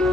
Yo.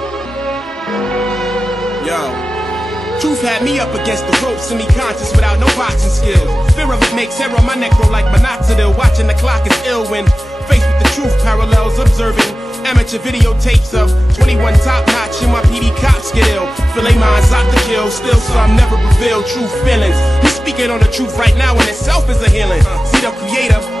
Truth had me up against the ropes, semi-conscious without no boxing skills. Fear of it makes hair on my neck grow like minoxidil. Watching the clock is ill when faced with the truth parallels, observing amateur videotapes of 21 top notch in my PD cop scale. ill. Filet minds out the kill, still some never reveal true feelings. Me speaking on the truth right now and itself is a healing. See the creator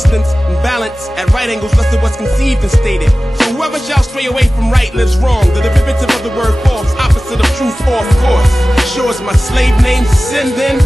existence and balance at right angles less than what's conceived and stated. So whoever shall stray away from right lives wrong. The derivative of the word false, opposite of truth, off course. Sure as my slave name sin then.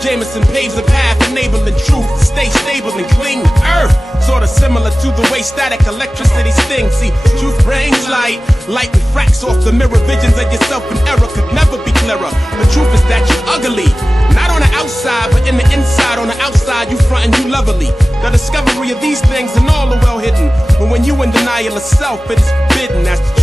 Jamerson paves the path enabling truth to stay stable and cling earth. Sorta similar to the way static electricity stings. See, truth brings light. Light refracts off the mirror. Visions of yourself in error could never be clearer. The truth is that you're ugly. Not on the outside, but in the inside. On the outside, you front and you lovely. The discovery of these things and all are well hidden. But when you in denial of self, it is forbidden. That's the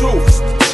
truth.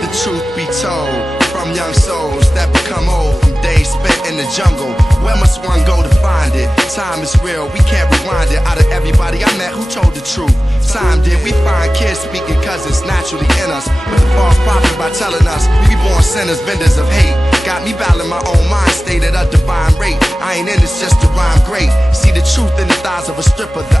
Truth be told from young souls that become old from days spent in the jungle. Where must one go to find it? Time is real, we can't rewind it. Out of everybody I met, who told the truth? Time did. We find kids speaking cause it's naturally in us. But the false prophet by telling us we born sinners, vendors of hate. Got me battling my own mind state at a divine rate. I ain't in this just to rhyme great. See the truth in the thighs of a stripper, the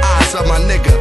eyes of my nigga.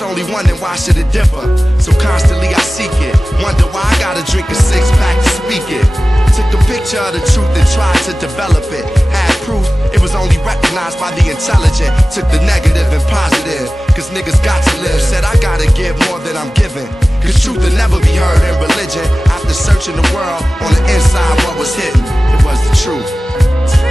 It's only one, then why should it differ? So constantly I seek it. Wonder why I gotta drink a six pack to speak it. Took a picture of the truth and tried to develop it. Had proof, it was only recognized by the intelligent. Took the negative and positive, cause niggas got to live. Said I gotta give more than I'm giving. Cause truth will never be heard in religion. After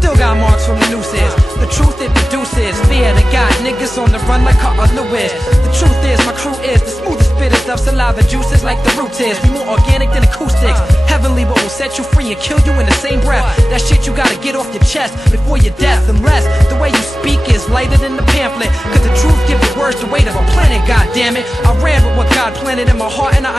still got marks from the nooses. The truth it produces fear that got niggas on the run like Carl Lewis. The truth is, my crew is the smoothest spitters of saliva juices like the roots is. We more organic than acoustics. Heavenly, but will set you free and kill you in the same breath. That shit you gotta get off your chest before your death. Unless the way you speak is lighter than the pamphlet. Cause the truth gives the words the weight of a planet, god damn it. I ran with what God planted in my heart, and I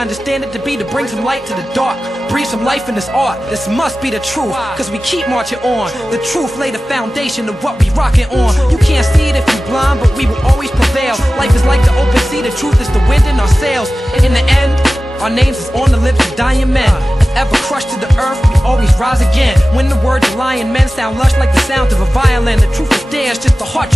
understand it to be to bring some light to the dark. Breathe some life in this art. This must be the truth. Cause we keep marching on. The truth lay the foundation of what we rocking on. You can't see it if you blind, but we will always prevail. Life is like the open sea, the truth is the wind in our sails. In the end, our names is on the lips of dying men. Ever crushed to the earth, we always rise again. When the words of lying men sound lush like the sound of a violin, the truth is there, it's just the heart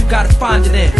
you gotta find it in.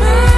Will.